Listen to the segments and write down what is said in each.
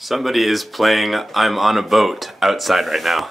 Somebody is playing I'm on a boat outside right now.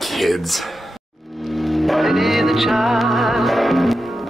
Kids.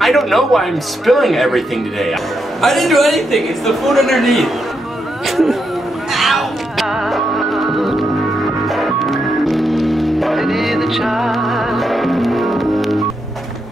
I don't know why I'm spilling everything today. I didn't do anything. It's the food underneath.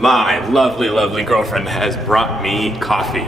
My lovely, lovely girlfriend has brought me coffee.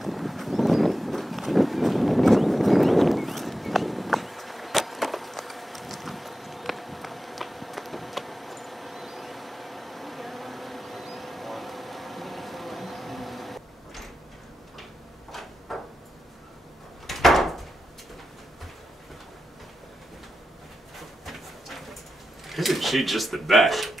Isn't she just the best?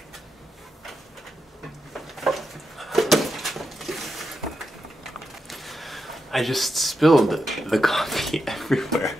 I just spilled the coffee everywhere.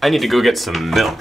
I need to go get some milk.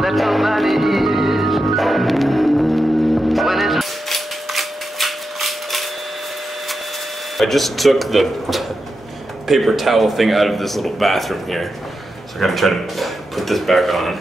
that somebody is when it's I just took the paper towel thing out of this little bathroom here. So I gotta try to put this back on.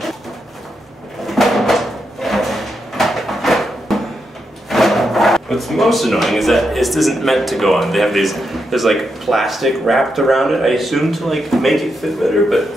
What's most annoying is that this isn't meant to go on. They have these, there's like plastic wrapped around it, I assume to like make it fit better, but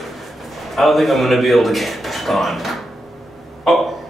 I don't think I'm gonna be able to get it back on. Oh,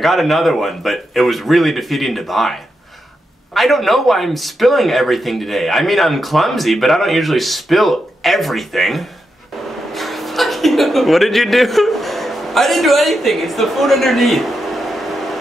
I got another one, but it was really defeating to buy. I don't know why I'm spilling everything today. I mean, I'm clumsy, but I don't usually spill everything. What did you do? I didn't do anything. It's the food underneath.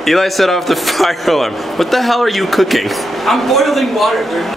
Eli set off the fire alarm. What the hell are you cooking? I'm boiling water. There-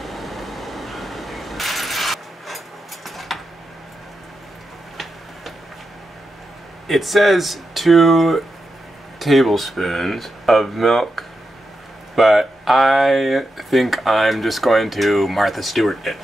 It says two tablespoons of milk, but I think I'm just going to Martha Stewart it.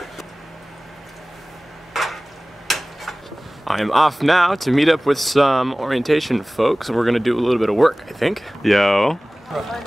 I'm off now to meet up with some orientation folks, and we're gonna do a little bit of work, I think. Yo.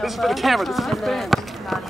This is for the camera, this is for the fans. What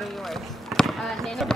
are yours? Uh, Nana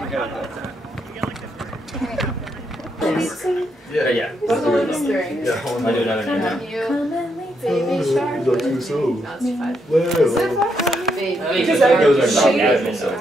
Yeah, yeah. What's the one mystery? I do another name. You, baby shark. That's five. Baby Those are shark. not admin, so-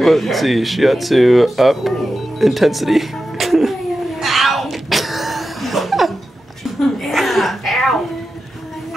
Let's see, shiatsu up intensity.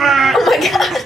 Oh my god.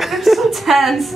I'm so tense.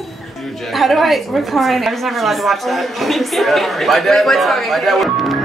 How do I recline? I was never allowed to watch that. My dad, what's wrong my with dad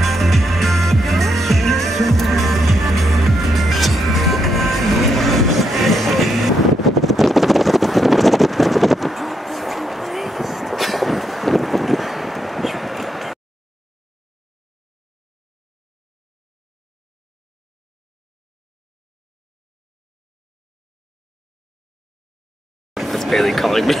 Bailey calling me.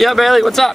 yeah, Bailey, what's up?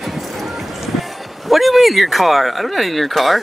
What do you mean your car? I don't need your car.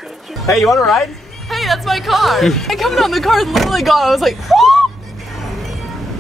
Hey, you wanna ride? Hey, that's my car. I come down, the car is literally gone. I was like, oh!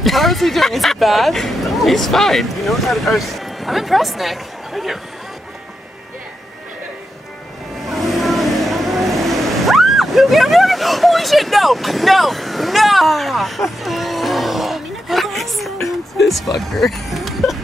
How is he doing? Is it bad? He's fine. You know what kind of I'm impressed, Nick. Thank you. Okay, okay, okay. Holy shit, no! No! No! This fucker.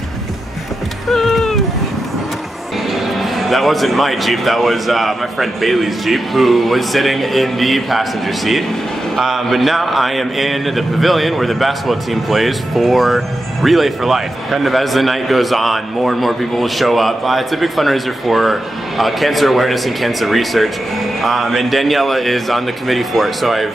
That wasn't my Jeep, that was uh, my friend Bailey's Jeep, who was sitting in the passenger seat. Um, but now I am in the pavilion where the basketball team plays for Relay for Life. Kind of as the night goes on, more and more people will show up. Uh, it's a big fundraiser for uh, cancer awareness and cancer research. Um, and Daniela is on the committee for it, so I've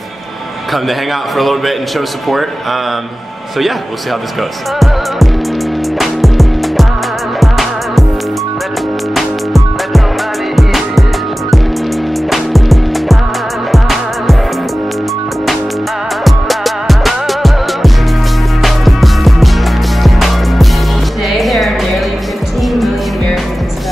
come to hang out for a little bit and show support. Um, so yeah, we'll see how this goes.